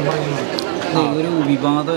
ഈ ഒരു വിവാദം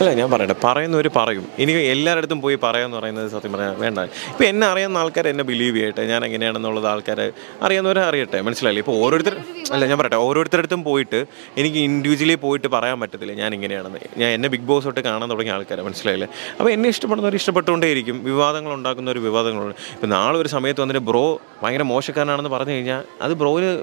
അല്ല ഞാൻ പറയട്ടെ. പറയുന്നവർ പറയും. എനിക്ക് എല്ലായിടത്തും പോയി പറയാമെന്ന് പറയുന്നത് സത്യം പറയാൻ വേണ്ട. ഇപ്പം എന്നെ അറിയാവുന്ന ആൾക്കാർ എന്നെ ബിലീവ് ചെയ്യട്ടെ. ഞാൻ എങ്ങനെയാണെന്നുള്ളത് ആൾക്കാർ അറിയാവുന്നവരെ അറിയട്ടെ. മനസ്സിലായില്ലേ? ഇപ്പോൾ ഓരോരുത്തർ അല്ല ഞാൻ പറയട്ടെ. ഓരോരുത്തരടുത്തും പോയിട്ട് എനിക്ക് ഇൻഡിവിജ്വലി പോയിട്ട് പറയാൻ പറ്റത്തില്ല ഞാൻ ഇങ്ങനെയാണെന്ന്. ഞാൻ എന്നെ ബിഗ് ബോസ് തൊട്ട് കാണാൻ തുടങ്ങിയ ആൾക്കാരെ. മനസ്സിലായില്ലേ? അപ്പോൾ എന്നെ ഇഷ്ടപ്പെടുന്നവർ ഇഷ്ടപ്പെട്ടുകൊണ്ടേയിരിക്കും. വിവാദങ്ങൾ ഉണ്ടാക്കുന്ന ഒരു വിവാദങ്ങളുണ്ട് ഇപ്പം നാളെ ഒരു സമയത്ത് വന്നിട്ട് ബ്രോ ഭയങ്കര മോശക്കാരനാണെന്ന് പറഞ്ഞു കഴിഞ്ഞാൽ അത് ബ്രോയിന്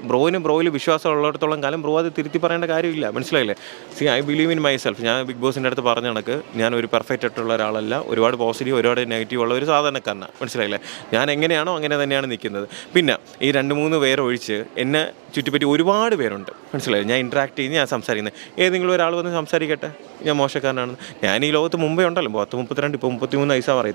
ബ്രോയിന് ബ്രോയിൽ വിശ്വാസം ഉള്ളിടത്തോളം കാലം ബ്രോ അത് തിരുത്തി പറയേണ്ട കാര്യമില്ല. മനസ്സിലായില്ലേ. See I believe in myself ഞാൻ ബിഗ് ബോസിന്റെ അടുത്ത് പറഞ്ഞ കണക്ക് ഞാൻ ഒരു പെർഫെക്റ്റ് ആയിട്ടുള്ള ഒരാളല്ല. ഒരുപാട് പോസിറ്റീവ് ഒരുപാട് നെഗറ്റീവ് ഉള്ള ഒരു സാധാരണക്കാരനാണ് മനസ്സിലായില്ലേ? ഞാൻ എങ്ങനെയാണോ അങ്ങനെ തന്നെയാണ് നിൽക്കുന്നത്. പിന്നെ ഈ രണ്ട് മൂന്ന് പേരൊഴിച്ച് എന്നെ ചുറ്റിപ്പറ്റി ഒരുപാട് പേരുണ്ട്. മനസ്സിലായി? ഞാൻ ഇൻട്രാക്ട് ചെയ്ത് ഞാൻ സംസാരിക്കുന്നത് ഏതെങ്കിലും ഒരാൾ വന്ന് സംസാരിക്കട്ടെ? ഞാൻ മോശക്കാരനാണ്. ഞാൻ ഈ ലോകത്ത് മുമ്പേ ഉണ്ടല്ലോ. പത്ത് മുപ്പത്തിരണ്ട് ഇപ്പോൾ മുപ്പത്തിമൂന്ന് വയസ്സാ പറയും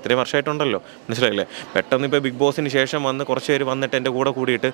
ഇത്രയും വർഷമായിട്ടുണ്ടല്ലോ. മനസ്സിലായില്ലേ? പെട്ടെന്ന് ഇപ്പോൾ ബിഗ് ബോസിന് ശേഷം വന്ന് കുറച്ച് പേര് വന്നിട്ട് എന്റെ കൂടെ കൂടിയിട്ട്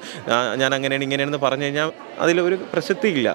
ഞാൻ അങ്ങനെയാണ് ഇങ്ങനെയാണെന്ന് പറഞ്ഞു കഴിഞ്ഞാൽ അതിലൊരു പ്രസക്തിയില്ല.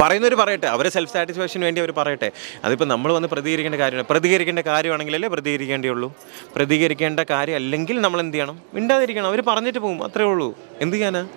പറയുന്നവർ പറയട്ടെ. അവരെ സെൽഫ് സാറ്റിസ്ഫാക്ഷൻ വേണ്ടി അവർ പറയട്ടെ. അതിപ്പോൾ നമ്മൾ വന്ന് പ്രതികരിക്കേണ്ട കാര്യമാണ് പ്രതികരിക്കേണ്ട കാര്യമാണെങ്കിലല്ലേ പ്രതികരിക്കേണ്ടിയുള്ളൂ. പ്രതികരിക്കേണ്ട കാര്യം അല്ലെങ്കിൽ നമ്മൾ എന്ത് ചെയ്യണം? മിണ്ടാതിരിക്കണം. അവർ പറഞ്ഞിട്ട് പോകും. അത്രേ ഉള്ളൂ. എന്ത് ചെയ്യാനാ?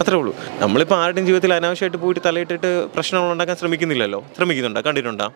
അത്രേ ഉള്ളൂ. നമ്മളിപ്പോൾ ആരുടെയും ജീവിതത്തിൽ അനാവശ്യമായിട്ട് പോയിട്ട് തലയിട്ടിട്ട് പ്രശ്നങ്ങൾ ഉണ്ടാക്കാൻ ശ്രമിക്കുന്നില്ലല്ലോ? ശ്രമിക്കുന്നുണ്ടോ? കണ്ടിട്ടുണ്ടോ?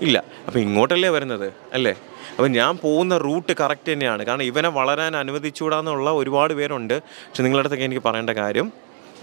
ഇല്ല. അപ്പോൾ ഇങ്ങോട്ടല്ലേ വരുന്നത്? അല്ലേ? അപ്പോൾ ഞാൻ പോകുന്ന റൂട്ട് കറക്റ്റ് തന്നെയാണ്. കാരണം ഇവനെ വളരാൻ അനുവദിച്ചുകൂടാന്നുള്ള ഒരുപാട് പേരുണ്ട്. പക്ഷെ നിങ്ങളുടെ അടുത്തൊക്കെ എനിക്ക് പറയേണ്ട കാര്യം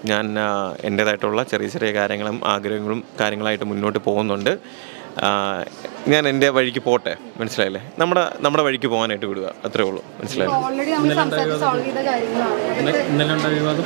ഞാൻ എന്റേതായിട്ടുള്ള ചെറിയ ചെറിയ കാര്യങ്ങളും ആഗ്രഹങ്ങളും കാര്യങ്ങളായിട്ട് മുന്നോട്ട് പോകുന്നുണ്ട്. ഞാൻ എന്റെ വഴിക്ക് പോട്ടെ? മനസ്സിലായില്ലേ? നമ്മുടെ നമ്മുടെ വഴിക്ക് പോകാനായിട്ട് വിടുക. അത്രേ ഉള്ളൂ. മനസ്സിലായില്ലേ? ഓൾറെഡി നമ്മൾ സംസാരിച്ച് സോൾവ് ചെയ്ത കാര്യങ്ങളാണ് ഇന്നലെ ഇന്നലെ ഉണ്ടായ വിവാദം?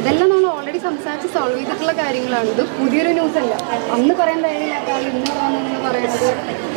ഇതെല്ലാം നമ്മൾ സംസാരിച്ച് സോൾവ് ചെയ്തിട്ടുള്ള കാര്യങ്ങളാണ്. ഇത് പുതിയൊരു ന്യൂസ് അല്ല. അന്ന് പറയാൻ ധൈര്യമില്ലാത്ത ഇന്ന് വന്നെന്ന് പറയുന്നത്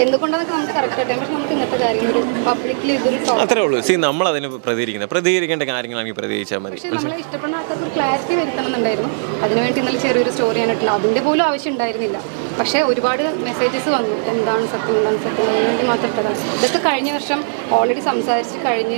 എന്തുകൊണ്ടാണെന്നൊക്കെ നമുക്ക് കറക്റ്റ് ആയിട്ട് പക്ഷെ നമുക്ക് ഇന്നത്തെ കാര്യം പബ്ലിക്കിൽ ഇതൊരു അത്രേ ഉള്ളൂ. സി നമ്മൾ അതിന് പ്രതികരിക്കുന്നത്. പ്രതികരിക്കേണ്ട കാര്യങ്ങളാണെങ്കിൽ പ്രതികരിച്ചാൽ മതി. പക്ഷെ നമ്മളെ ഇഷ്ടപ്പെടുന്ന ആൾക്കാർക്ക് ക്ലാരിറ്റി വരുത്തണമെന്നുണ്ടായിരുന്നു. അതിനുവേണ്ടി ഇന്നലെ ചെറിയൊരു സ്റ്റോറി ഞാനിട്ടില്ല അതിന്റെ പോലും ആവശ്യം ഉണ്ടായിരുന്നില്ല. പക്ഷേ ഒരുപാട് മെസ്സേജസ് വന്നു. എന്താണ് സത്യം എന്താണ് സത്യം അതിനുവേണ്ടി മാത്രം ഇതൊക്കെ കഴിഞ്ഞ വർഷം ഓൾറെഡി സംസാരിച്ച് കഴിഞ്ഞ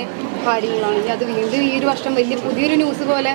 കാര്യങ്ങളാണ്. അത് വീണ്ടും ഈ ഒരു വർഷം വലിയ പുതിയൊരു ന്യൂസ് പോലെ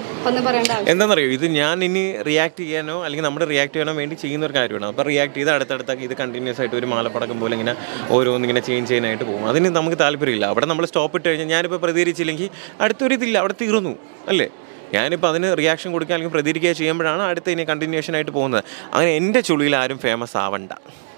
എന്താണെന്നറിയോ ഇത് ഞാൻ ഇനി റിയാക്ട് ചെയ്യാനോ അല്ലെങ്കിൽ നമ്മുടെ റിയാക്ട് ചെയ്യാനോ വേണ്ടി ചെയ്യുന്ന ഒരു കാര്യമാണ്. അപ്പോൾ റിയാക്ട് ചെയ്ത് അടുത്തടുത്ത ഇത് കണ്ടിന്യൂസ് ആയിട്ട് ഒരു മാലപ്പടക്കം പോലെ ഇങ്ങനെ ഓരോന്ന് ഇങ്ങനെ ചേഞ്ച് ചെയ്യാനായിട്ട് പോകും. അതിന് നമുക്ക് താല്പര്യമില്ല. അവിടെ നമ്മൾ സ്റ്റോപ്പ് ഇട്ട് കഴിഞ്ഞാൽ ഞാനിപ്പോൾ പ്രതികരിച്ചില്ലെങ്കിൽ അടുത്തൊരു ഇതില്ല അവിടെ തീർന്നു. അല്ലേ? ഞാനിപ്പോൾ അതിന് റിയാക്ഷൻ കൊടുക്കുക അല്ലെങ്കിൽ പ്രതികരിക്കുക ചെയ്യുമ്പോഴാണ് അടുത്ത ഇനി കണ്ടിന്യൂഷൻ ആയിട്ട് പോകുന്നത്. അങ്ങനെ എന്റെ ചുളിയിൽ ആരും ഫേമസ് ആവണ്ട.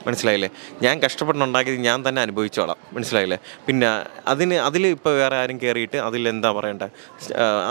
മനസ്സിലായില്ലേ? ഞാൻ കഷ്ടപ്പെട്ടുണ്ടാക്കിയത് ഞാൻ തന്നെ അനുഭവിച്ചോളാം. മനസ്സിലായില്ലേ? പിന്നെ അതിന് അതിൽ ഇപ്പോൾ വേറെ ആരും കയറിയിട്ട് അതിൽ എന്താ പറയണ്ട?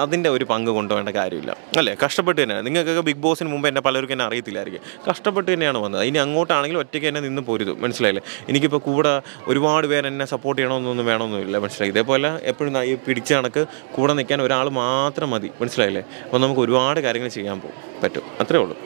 അതിന്റെ ഒരു പങ്ക് കൊണ്ടുപോകേണ്ട കാര്യമില്ല. അല്ലേ? കഷ്ടപ്പെട്ട് തന്നെയാണ്. നിങ്ങൾക്കൊക്കെ ബിഗ് ബോസിന് മുമ്പ് എന്നെ പലർക്കും എന്നെ അറിയത്തില്ലായിരിക്കും. കഷ്ടപ്പെട്ട് തന്നെയാണ് വന്നത്. ഇനി അങ്ങോട്ടാണെങ്കിലും ഒറ്റയ്ക്ക് എന്നെ നിന്ന് പോരുത്. മനസ്സിലായില്ലേ? എനിക്കിപ്പോൾ കൂടെ ഒരുപാട് പേര് എന്നെ സപ്പോർട്ട് ചെയ്യണമെന്നൊന്നും വേണമെന്നില്ല. മനസ്സിലായി? ഇതേപോലെ എപ്പോഴും ഈ പിടിച്ച കണക്ക് കൂടെ നിൽക്കാൻ ഒരാൾ മാത്രം മതി. മനസ്സിലായില്ലേ? അപ്പോൾ നമുക്ക് ഒരുപാട് കാര്യങ്ങൾ ചെയ്യാൻ പോകും പറ്റും. അത്രേ ഉള്ളൂ.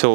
സോ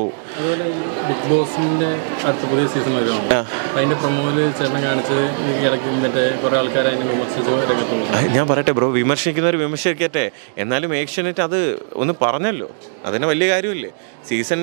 ബിഗ് ബോസിന്റെ അടുത്ത പുതിയ സീസൺ വരുവാണ്. അതിന്റെ പ്രൊമോയിൽ ചേട്ടൻ കാണിച്ച് ഈ ഇടയ്ക്ക് മറ്റേ കുറെ ആൾക്കാർ അതിനെ വിമർശിച്ച് രംഗത്തുള്ളൂ. ഞാൻ പറയട്ടെ ബ്രോ വിമർശിക്കുന്നവർ വിമർശിക്കട്ടെ. എന്നാലും ഏഷ്യനെറ്റ് അത് ഒന്ന് പറഞ്ഞല്ലോ. അതിന് വലിയ കാര്യമില്ലേ. സീസൺ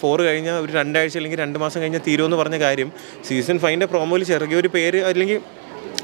ഫോർ കഴിഞ്ഞാൽ ഒരു രണ്ടാഴ്ച അല്ലെങ്കിൽ രണ്ട് മാസം കഴിഞ്ഞാൽ തീരുമെന്ന് പറഞ്ഞ കാര്യം സീസൺ ഫൈവിന്റെ പ്രോമോയിൽ ചെറിയൊരു പേര് അല്ലെങ്കിൽ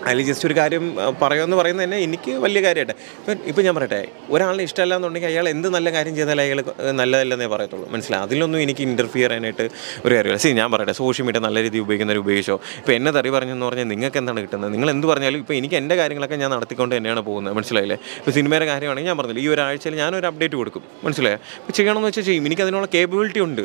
അതിൽ ജസ്റ്റ് ഒരു കാര്യം പറയുമെന്ന് പറയുന്നത് തന്നെ എനിക്ക് വലിയ കാര്യമായിട്ട്. ഇപ്പം ഇപ്പം ഞാൻ പറയട്ടെ ഒരാളെ ഇഷ്ടമല്ല എന്നുണ്ടെങ്കിൽ അയാൾ എന്ത് നല്ല കാര്യം ചെയ്താലും അയാൾ നല്ലതല്ലെന്നേ പറയത്തുള്ളൂ. മനസ്സിലായി? അതിലൊന്നും എനിക്ക് ഇന്റർഫിയർ ചെയ്യാനായിട്ട് ഒരു കാര്യമില്ല. സി ഞാൻ പറയട്ടെ സോഷ്യൽ മീഡിയ നല്ല രീതിയിൽ ഉപയോഗിക്കുന്നവർ ഉപയോഗിച്ചോ? ഇപ്പോൾ എന്നെ തറി പറഞ്ഞെന്ന് പറഞ്ഞാൽ നിങ്ങൾക്ക് എന്താണ് കിട്ടുന്നത്? നിങ്ങൾ എന്ത് പറഞ്ഞാലും ഇപ്പോൾ എനിക്ക് എന്റെ കാര്യങ്ങളൊക്കെ ഞാൻ നടത്തിക്കൊണ്ട് തന്നെയാണ് പോകുന്നത്. മനസ്സിലായില്ലേ? ഇപ്പോൾ സിനിമയുടെ കാര്യമാണെങ്കിൽ ഞാൻ പറഞ്ഞില്ല ഈ ഒരാഴ്ചയിൽ ഞാനൊരു അപ്ഡേറ്റ് കൊടുക്കും. മനസ്സിലായോ? ഇപ്പോൾ ചെയ്യണമെന്ന് വെച്ചാൽ ചെയ്യും. എനിക്ക് അതിനുള്ള കേപ്പബിലിറ്റി ഉണ്ട്.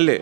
അല്ലേ?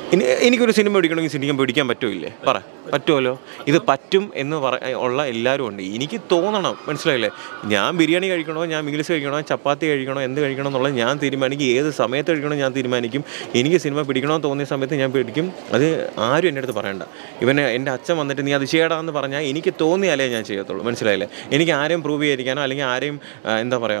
ഇനി എനിക്കൊരു സിനിമ പിടിക്കണമെങ്കിൽ സിനിമ പിടിക്കാൻ പറ്റുമില്ലേ പറ. പറ്റുമല്ലോ? ഇത് പറ്റും എന്ന് പറ ഉള്ള എല്ലാവരും ഉണ്ട്. എനിക്ക് തോന്നണം. മനസ്സിലായില്ലേ? ഞാൻ ബിരിയാണി കഴിക്കണോ? ഞാൻ മീൽസ് കഴിക്കണോ? ചപ്പാത്തി കഴിക്കണോ? എന്ത് കഴിക്കണം എന്നുള്ളത് ഞാൻ തീരുമാനിക്കും. ഏത് സമയത്ത് കഴിക്കണോ ഞാൻ തീരുമാനിക്കും. എനിക്ക് സിനിമ പിടിക്കണമെന്ന് തോന്നിയ സമയത്ത് ഞാൻ പിടിക്കും. അത് ആരും എന്റെ അടുത്ത് പറയണ്ട. ഇവനെ എന്റെ അച്ഛൻ വന്നിട്ട് നീ അത് ചെയ്യടാ എന്ന് പറഞ്ഞാൽ എനിക്ക് തോന്നിയാലേ ഞാൻ ചെയ്യത്തുള്ളൂ. മനസ്സിലായില്ലേ? എനിക്ക് ആരെയും പ്രൂവ് ചെയ്തിരിക്കാനോ അല്ലെങ്കിൽ ആരെയും എന്താ പറയുക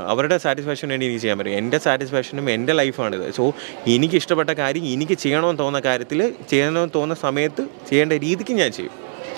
അവരുടെ സാറ്റിസ്ഫാക്ഷന് വേണ്ടി എനിക്ക് ചെയ്യാൻ പറ്റും. എന്റെ സാറ്റിസ്ഫാക്ഷനും എന്റെ ലൈഫാണിത് സോ എനിക്ക് ഇഷ്ടപ്പെട്ട കാര്യം എനിക്ക് ചെയ്യണമെന്ന് തോന്നുന്ന കാര്യത്തിൽ ചെയ്യണമെന്ന് തോന്നുന്ന സമയത്ത് ചെയ്യേണ്ട രീതിക്ക് ഞാൻ ചെയ്യും.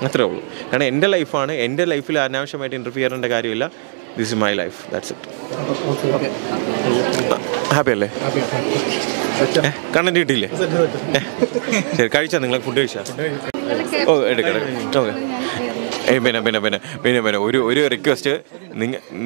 അത്രേ ഉള്ളൂ. കാരണം എന്റെ ലൈഫാണ് എന്റെ ലൈഫിൽ അനാവശ്യമായിട്ട് ഇന്റർഫിയർ ചെയ്യേണ്ട കാര്യമില്ല. This is my life that's it happy അല്ലേ? കണ്ണൻ കിട്ടിയില്ലേ? ശരി കഴിച്ചാ നിങ്ങൾ ഫുഡ് കഴിച്ചാ? ഓ എടുക്കട്ടെ ഓക്കെ. പിന്നെ പിന്നെ പിന്നെ പിന്നെ പിന്നെ ഒരു ഒരു റിക്വസ്റ്റ്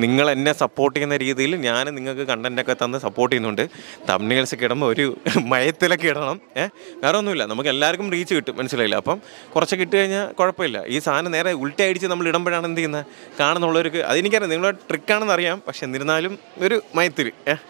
നിങ്ങൾ എന്നെ സപ്പോർട്ട് ചെയ്യുന്ന രീതിയിൽ ഞാൻ നിങ്ങൾക്ക് കണ്ടന്റൊക്കെ തന്ന് സപ്പോർട്ട് ചെയ്യുന്നുണ്ട്. തമ്മിൽസ് കിടുമ്പോൾ ഒരു മയത്തിലൊക്കെ ഇടണം. ഏഹ് വേറെ ഒന്നുമില്ല. നമുക്ക് എല്ലാവർക്കും റീച്ച് കിട്ടും. മനസ്സിലായില്ല? അപ്പം കുറച്ച് കിട്ടി കഴിഞ്ഞാൽ കുഴപ്പമില്ല. ഈ സാധനം നേരെ ഉൾട്ടി അടിച്ച് നമ്മൾ ഇടുമ്പോഴാണ് എന്ത് ചെയ്യുന്നത്? കാണുന്നുള്ളവർക്ക് അതെനിക്കറിയാം നിങ്ങളുടെ ട്രിക്കാണെന്ന് അറിയാം. പക്ഷെ എന്നിരുന്നാലും ഒരു മയത്തിൽ ഏഹ്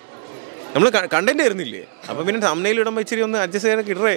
നമ്മൾ കണ്ടന്റ് വരുന്നില്ലേ? അപ്പം പിന്നെ തമ്മനയിൽ ഇടുമ്പോൾ ഇച്ചിരി ഒന്ന് അഡ്ജസ്റ്റ് ചെയ്യാനൊക്കെ ഇടറേ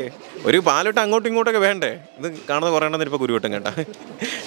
ഒരു പാലോട്ട് അങ്ങോട്ടും ഇങ്ങോട്ടൊക്കെ വേണ്ടേ? ഇത് കാണുന്നത് കുറയണമെന്ന് ഇപ്പോൾ കുരുവട്ടം കേട്ടാ.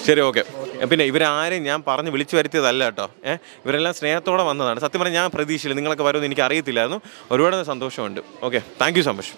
ശരി ഓക്കെ പിന്നെ ഇവരാരെയും ഞാൻ പറഞ്ഞ് വിളിച്ചു വരുത്തിയതല്ല കേട്ടോ. ഏഹ് ഇവരെല്ലാം സ്നേഹത്തോടെ വന്നതാണ്. സത്യം പറഞ്ഞാൽ ഞാൻ പ്രതീക്ഷയിൽ നിങ്ങളൊക്കെ വരുമെന്ന് എനിക്ക് അറിയത്തില്ലായിരുന്നു ഒരുപാട് സന്തോഷമുണ്ട്. Okay thank you so much